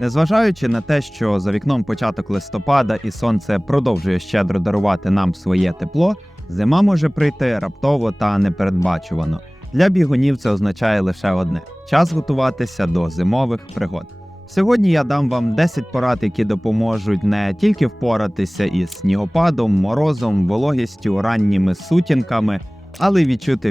Незважаючи на те, що за вікном початок листопада і сонце продовжує щедро дарувати нам своє тепло, зима може прийти раптово та непередбачувано. Для бігунів це означає лише одне: час готуватися до зимових пригод. Сьогодні я дам вам 10 порад, які допоможуть не тільки впоратися із снігопадом, морозом, вологістю, ранніми сутінками, але й відчути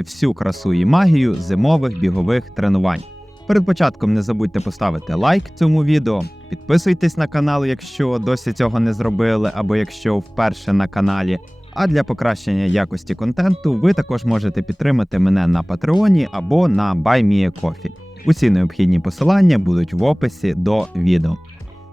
всю красу і магію зимових бігових тренувань. Перед початком не забудьте поставити лайк цьому відео, підписуйтесь на канал, якщо досі цього не зробили, або якщо вперше на каналі. А для покращення якості контенту ви також можете підтримати мене на Патреоні або на BuyMeACoffee. Усі необхідні посилання будуть в описі до відео.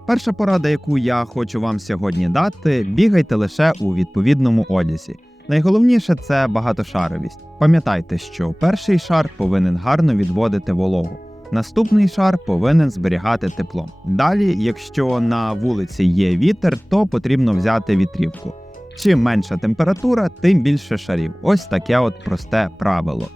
Перша порада, яку я хочу вам сьогодні дати, бігайте лише у відповідному одязі. Найголовніше це багатошаровість. Пам'ятайте, що перший шар повинен гарно відводити вологу. Наступний шар повинен зберігати тепло. Далі, якщо на вулиці є вітер, то потрібно взяти вітрівку. Чим менша температура, тим більше шарів. Ось таке от просте правило.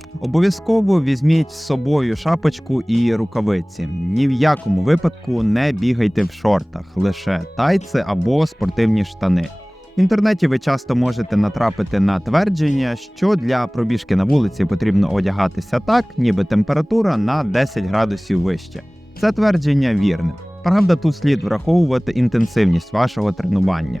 Обов'язково візьміть з собою шапочку і рукавиці. Ні в якому випадку не бігайте в шортах, лише тайци або спортивні штани. В інтернеті ви часто можете натрапити на твердження, що для пробіжки на вулиці потрібно одягатися так, ніби температура на 10 градусів вище. Це твердження вірне. Правда, тут слід враховувати інтенсивність вашого тренування.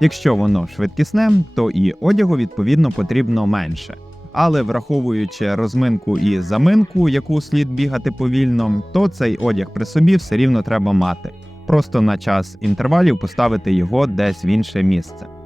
Якщо воно швидкісне, то і одягу відповідно потрібно менше. Але враховуючи розминку і заминку, яку слід бігати повільно, то цей одяг при собі все рівно треба мати. Просто на час інтервалів поставити його десь в інше місце.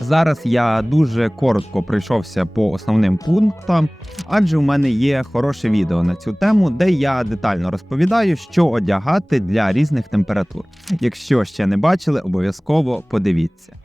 Зараз я дуже коротко пройшовся по основним пунктам, адже у мене є хороше відео на цю тему, де я детально розповідаю, що одягати для різних температур. Якщо ще не бачили, обов'язково подивіться.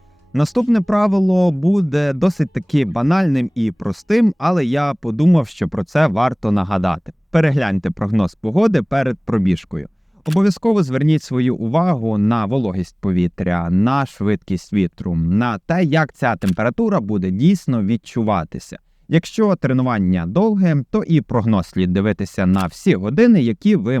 Наступне правило буде досить таки банальним і простим, але я подумав, що про це варто нагадати. Перегляньте прогноз погоди перед пробіжкою. Обов'язково зверніть свою увагу на вологість повітря, на швидкість вітру, на те, як ця температура буде дійсно відчуватися. Якщо тренування довге, то і прогноз слід дивитися на всі години, які ви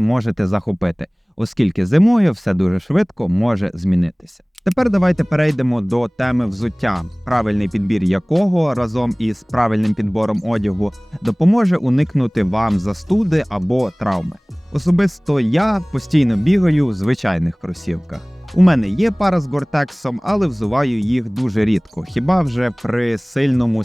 можете захопити, оскільки зимою все дуже швидко може змінитися. Тепер давайте перейдемо до теми взуття, правильний підбір якого разом із правильним підбором одягу допоможе уникнути вам застуди або травми. Особисто я постійно бігаю в звичайних кросівках. У мене є пара з гортексом, але взуваю їх дуже рідко, хіба вже при сильному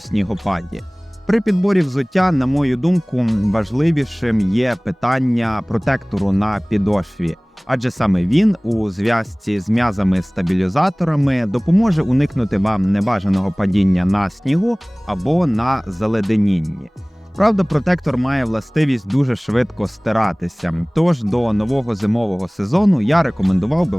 снігопаді. При підборі взуття, на мою думку, важливішим є питання протектору на підошві, адже саме він у зв'язці з м'язами-стабілізаторами допоможе уникнути вам небажаного падіння на снігу або на заледенінні. Правда, протектор має властивість дуже швидко стиратися. Тож до нового зимового сезону я рекомендував би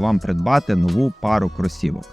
вам придбати нову пару кросівок.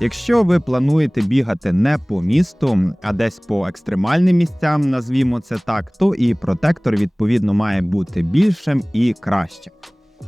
Якщо ви плануєте бігати не по місту, а десь по екстремальним місцям, назвімо це так, то і протектор відповідно має бути більшим і кращим.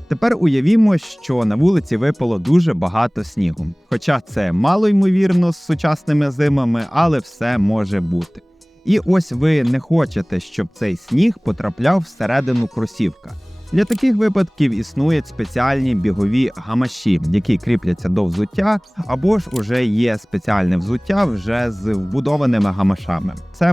Тепер уявімо, що на вулиці випало дуже багато снігу. Хоча це мало ймовірно з сучасними зимами, але все може бути. І ось ви не хочете, щоб цей сніг потрапляв всередину кросівка. Для таких випадків існують спеціальні бігові гамаші, які кріпляться до взуття, або ж уже є спеціальне взуття вже з вбудованими гамашами. Це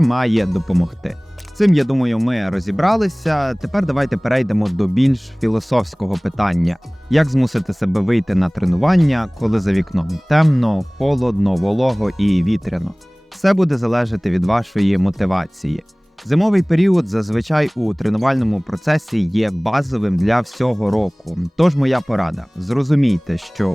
має допомогти. Цим я думаю, ми розібралися. Тепер давайте перейдемо до більш філософського питання: як змусити себе вийти на тренування, коли за вікном темно, холодно, волого і вітряно. Все буде залежати від вашої мотивації. Зимовий період зазвичай у тренувальному процесі є базовим для всього року. Тож моя порада: зрозумійте, що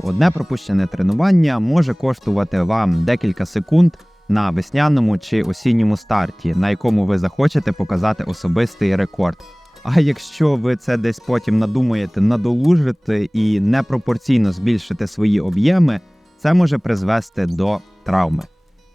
одне пропущене тренування може коштувати вам декілька секунд на весняному чи осінньому старті, на якому ви захочете показати особистий рекорд. А якщо ви це десь потім надумаєте надолужити і непропорційно збільшити свої об'єми, це може призвести до травми.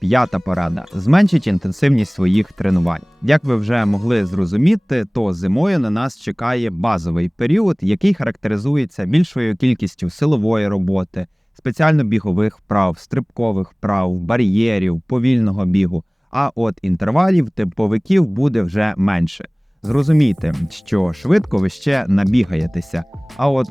П'ята порада: зменшіть інтенсивність своїх тренувань. Як ви вже могли зрозуміти, то зимою на нас чекає базовий період, який характеризується більшою кількістю силової роботи, спеціально бігових вправ, стрибкових вправ, бар'єрів, повільного бігу. А от інтервалів, типовиків буде вже менше. Зрозумійте, що швидко ви ще набігаєтеся, а от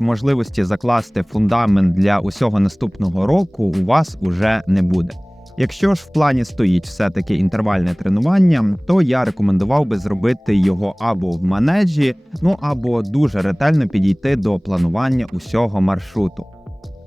можливості закласти фундамент для усього наступного року у вас уже не буде. Якщо ж в плані стоїть все-таки інтервальне тренування, то я рекомендував би зробити його або в манежі, ну або дуже ретельно підійти до планування усього маршруту.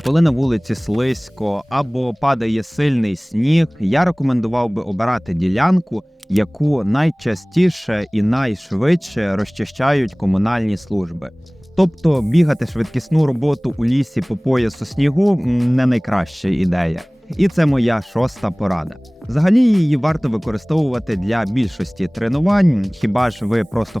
Коли на вулиці слизько або падає сильний сніг, я рекомендував би обирати ділянку, яку найчастіше і найшвидше розчищають комунальні служби. Тобто бігати швидкісну роботу у лісі по поясу снігу не найкраща ідея. І це моя шоста порада. Взагалі її варто використовувати для більшості тренувань, хіба ж ви просто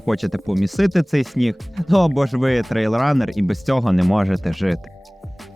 хочете помісити цей сніг, ну або ж ви трейлранер і без цього не можете жити.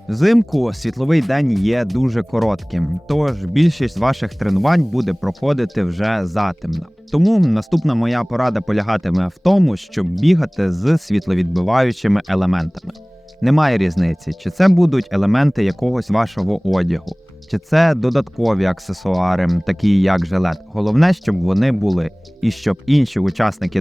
Взимку світловий день є дуже коротким, тож більшість ваших тренувань буде проходити вже затемно. Тому наступна моя порада полягатиме в тому, щоб бігати з світловідбиваючими елементами. Немає різниці, чи це будуть елементи якогось вашого одягу, чи це додаткові аксесуари, такі як жилет. Головне, щоб вони були, і щоб інші учасники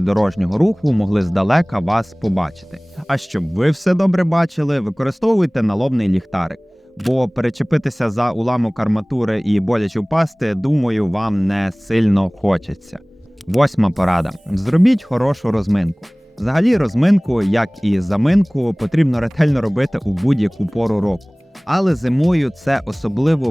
дорожнього руху могли здалека вас побачити. А щоб ви все добре бачили, використовуйте налобний ліхтарик. Бо перечепитися за уламок арматури і боляче впасти, думаю, вам не сильно хочеться. Восьма порада: зробіть хорошу розминку. Взагалі, розминку, як і заминку, потрібно ретельно робити у будь-яку пору року. Але зимою це особливо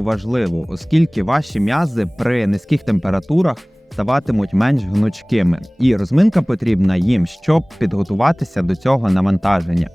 важливо, оскільки ваші м'язи при низьких температурах ставатимуть менш гнучкими, і розминка потрібна їм, щоб підготуватися до цього навантаження.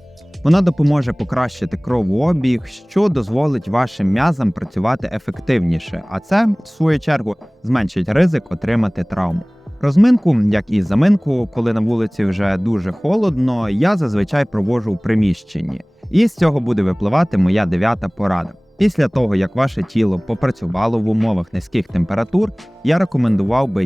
Вона допоможе покращити кровообіг, що дозволить вашим м'язам працювати ефективніше, а це, в свою чергу, зменшить ризик отримати травму. Розминку, як і заминку, коли на вулиці вже дуже холодно, я зазвичай проводжу в приміщенні, і з цього буде випливати моя дев'ята порада. Після того, як ваше тіло попрацювало в умовах низьких температур, я рекомендував би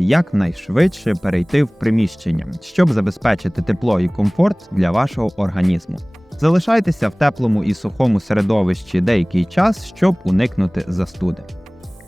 якнайшвидше перейти в приміщення, щоб забезпечити тепло і комфорт для вашого організму. Залишайтеся в теплому і сухому середовищі деякий час, щоб уникнути застуди.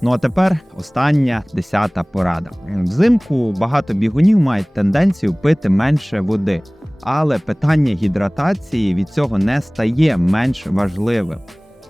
Ну а тепер остання десята порада. Взимку багато бігунів мають тенденцію пити менше води, але питання гідратації від цього не стає менш важливим.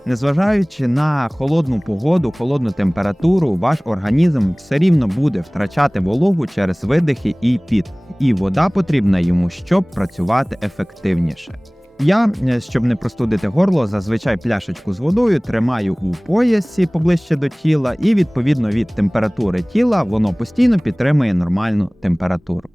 Незважаючи на холодну погоду, холодну температуру, ваш організм все рівно буде втрачати вологу через видихи і піт, і вода потрібна йому, щоб працювати ефективніше. Я, е, щоб не простудити горло, зазвичай пляшечку з водою тримаю у поясі поближче до тіла, і відповідно від температури тіла воно постійно підтримує нормальну температуру.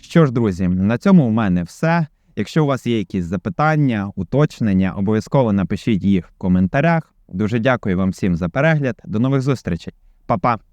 Що ж, друзі, на цьому у мене все. Якщо у вас є якісь запитання, уточнення, обов'язково напишіть їх в коментарях. Дуже дякую вам всім за перегляд. До нових зустрічей, Па-па!